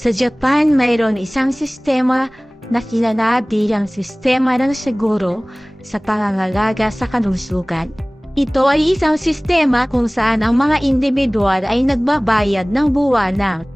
Sa Japan, mayroon isang sistema na kilala bilang sistema ng seguro sa pangangalaga sa kalusugan. Ito ay isang sistema kung saan ang mga individual ay nagbabayad ng buwanang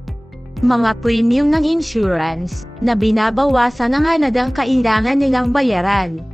mga premium ng insurance na binabawasan ang hanadang kailangan nilang bayaran.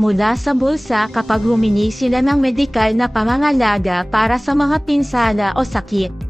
Mula sa bulsa kapag humingi sila ng medikal na pangangalaga para sa mga pinsala o sakit.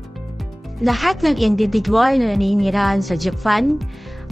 Lahat ng individual na naninirahan sa Japan,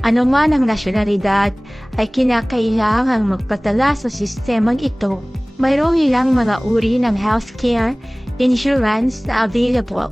anuman ang nasyonalidad, ay kinakailangang magpatala sa sistemang ito. Mayroong ilang mga uri ng healthcare insurance na available.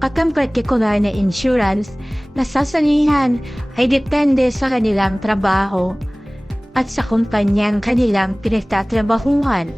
At ang particular na insurance na sasalihan ay depende sa kanilang trabaho at sa kumpanyang kanilang pinagtatrabahuhan.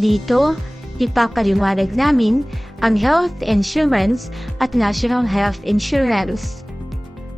Dito, ipapaliwanag namin ang health insurance at national health insurance.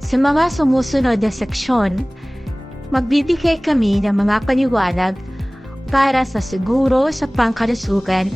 Sa mga sumusunod na seksyon, magbibigay kami ng mga paliwanag para sa siguro sa pangkalusugan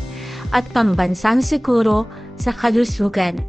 at pambansang siguro sa kalusugan.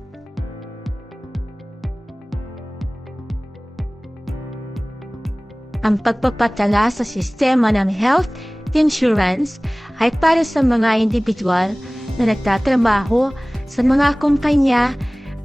Ang pagpapatala sa sistema ng health insurance ay para sa mga individual na nagtatrabaho sa mga kumpanya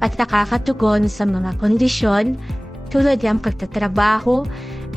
at nakakatugon sa mga kondisyon tulad ng pagtatrabaho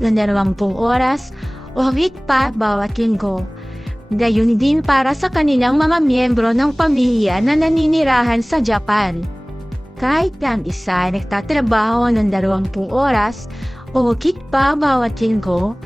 ng 20 oras o higit pa bawat linggo. Gayon din para sa kanilang mga miyembro ng pamilya na naninirahan sa Japan. Kahit ang isa nagtatrabaho ng 20 oras o higit pa bawat linggo,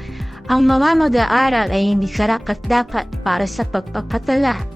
ang mga mag-aaral ay hindi karakat-dapat para sa pagpapatala.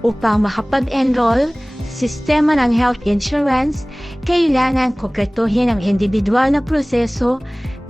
Upang makapag-enroll sistema ng health insurance, kailangan kumpletuhin ang individual na proseso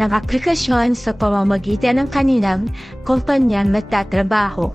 ng aplikasyon sa pamamagitan ng kanilang kumpanyang nagtatrabaho.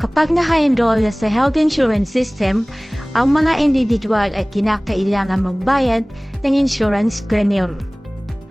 Kapag naka-enroll na sa health insurance system, ang mga individual ay kinakailangan magbayad ng insurance premium.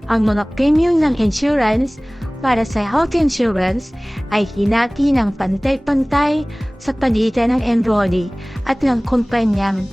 Ang mga premium ng insurance para sa health insurance ay hinati ng pantay-pantay sa pagitan ng enrollee at ng kumpanyang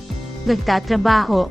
nagtatrabaho.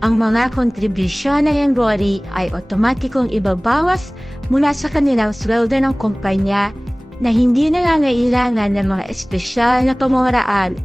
Ang mga kontribusyon ng enrollee ay otomatikong ibabawas mula sa kanilang sweldo ng kumpanya na hindi nangangailangan ng mga espesyal na pamoraan.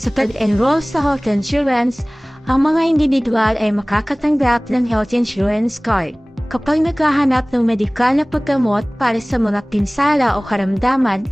Sa pag-enroll sa health insurance, ang mga individual ay makakatanggap ng health insurance card. Kapag naghahanap ng medikal na paggamot para sa mga pinsala o karamdaman,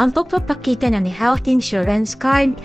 ang pagpapakita ng health insurance card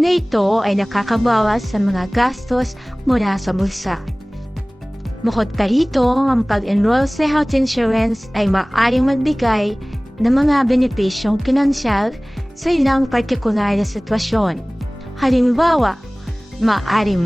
na ito ay nakakabawas sa mga gastos mula sa bulsa. Bukod pa rito, ang pag-enroll sa health insurance ay maaaring magbigay ng mga benepisyong pinansyal sa ilang partikular na sitwasyon. Halimbawa, maaaring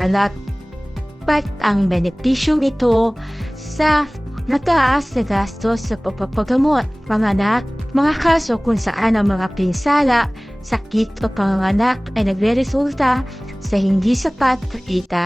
malapat ang benepisyong ito sa nataas na gastos sa pagpapagamot, panganak, mga kaso kung saan ang mga pinsala, sakit o panganak ay nagre-resulta sa hindi sapat na kita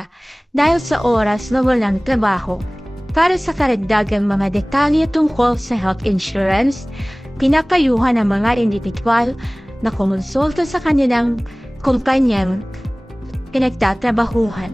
dahil sa oras na walang trabaho. Para sa karagdagang mga detalye tungkol sa health insurance, pinapayuhan ng mga individual na kumonsulta sa kanilang kumpanyang pinagtatrabahuhan.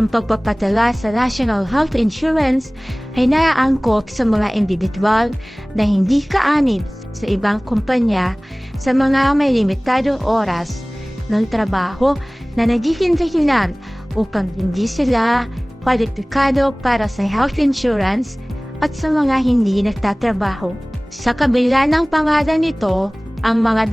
Ang pagpapatala sa National Health Insurance ay naaangkop sa mga individual na hindi kaanib sa ibang kumpanya sa mga may limitadong oras ng trabaho na nagiging dahilan upang hindi sila kwalipikado para sa health insurance at sa mga hindi nagtatrabaho. Sa kabila ng pangalan nito, ang mga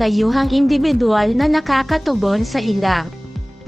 dayuhang individual na nakakatubon sa ilang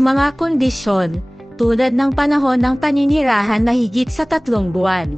mga kondisyon tulad ng panahon ng paninirahan na higit sa tatlong buwan,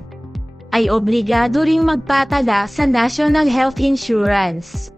ay obligado ring magpatala sa National Health Insurance.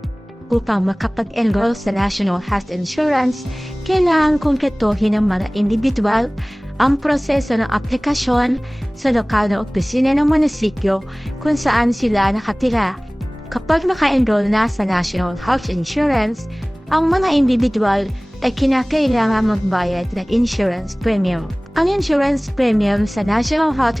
Upang makapag-enroll sa National Health Insurance, kailangan kumpletuhin ng mga individual ang proseso ng aplikasyon sa lokal na opisina ng munisipyo kung saan sila nakatira. Kapag naka-enroll na sa National Health Insurance, ang mga individual ay kinakailangan magbayad ng insurance premium. Ang insurance premium sa National Health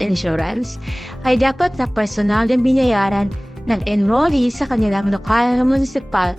Insurance ay dapat na personal na binayaran ng enrollee sa kanilang lokal na municipal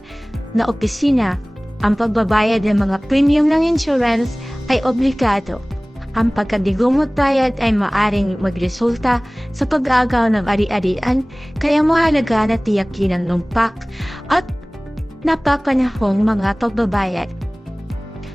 na opisina. Ang pagbabayad ng mga premium ng insurance ay obligado. Ang pagkadigong magbayad ay maaring magresulta sa pag-agaw ng ari-arian kaya mahalaga na tiyakin ang lumpak at napapanahong mga pagbabayad.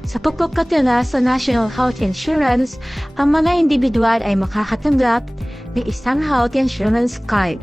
Sa pagpapatala sa National Health Insurance, ang mga individual ay makakatanggap ng isang health insurance card.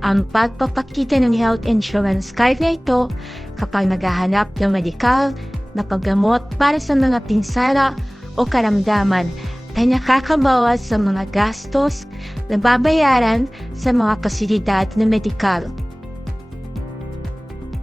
Ang pagpapakita ng health insurance card na ito kapag naghahanap ng medikal na paggamot para sa mga pinsala o karamdaman ay nakakabawas sa mga gastos na babayaran sa mga pasilidad na medikal.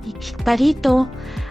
Higit pa rito,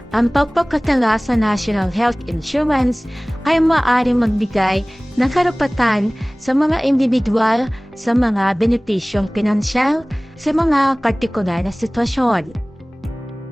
ang pagpapatala sa National Health Insurance ay maaaring magbigay ng karapatan sa mga individual sa mga benepisyong pinansyal sa mga partikular na sitwasyon.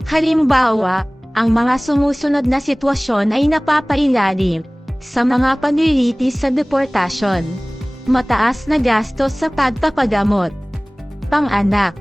Halimbawa, ang mga sumusunod na sitwasyon ay napapailalim sa mga paglilitis sa deportasyon, mataas na gastos sa pagpapagamot, pang-anak,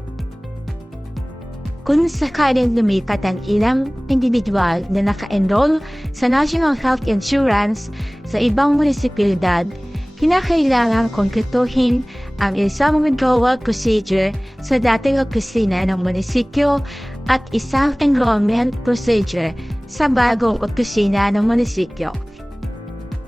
kung sakaling lumipat ang ilang individual na naka-enroll sa National Health Insurance sa ibang munisipalidad, kinakailangan konkretuhin ang isang withdrawal procedure sa dating opisina ng munisipyo at isang enrollment procedure sa bagong opisina ng munisipyo.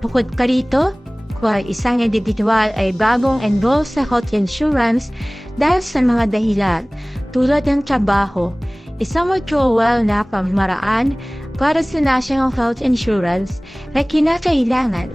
Bukod pa rito, ang isang individual ay bagong enroll sa health insurance dahil sa mga dahilan tulad ng trabaho, isang withdrawal na pamaraan para sa National Health Insurance ay kinakailangan.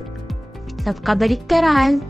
Sa kabaliktaran,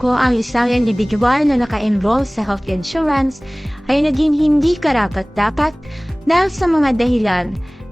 kung ang isang individual na naka-enroll sa health insurance ay naging hindi karapat-dapat dahil sa mga dahilan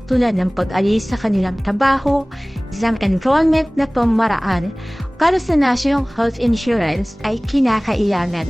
tulad ng pag-alis sa kanilang trabaho, isang enrollment na pamaraan para sa National Health Insurance ay kinakailangan.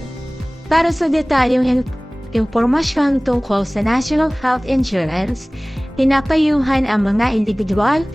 Para sa detalyong impormasyon tungkol sa National Health Insurance, pinapayuhan ang mga individual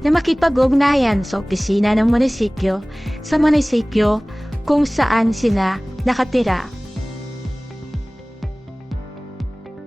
na makipag-ugnayan sa opisina ng munisipyo sa munisipyo kung saan sila nakatira.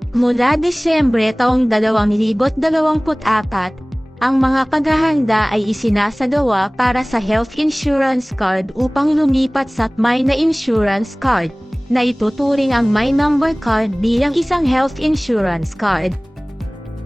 Mula Disyembre taong 2024, ang mga paghahanda ay isinasagawa para sa health insurance card upang lumipat sa may na insurance card na ituturing ang My Number Card bilang isang health insurance card.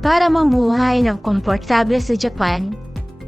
Para mamuhay ng komportable sa Japan,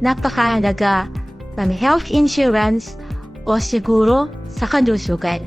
napakahalaga ng health insurance o siguro sa kalusugan.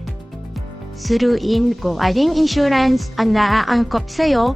Suruin kung aling insurance ang naaangkop sa iyo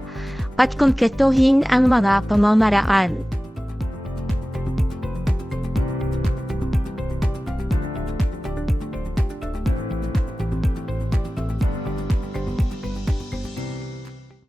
at kumpletuhin ang mga pamamaraan.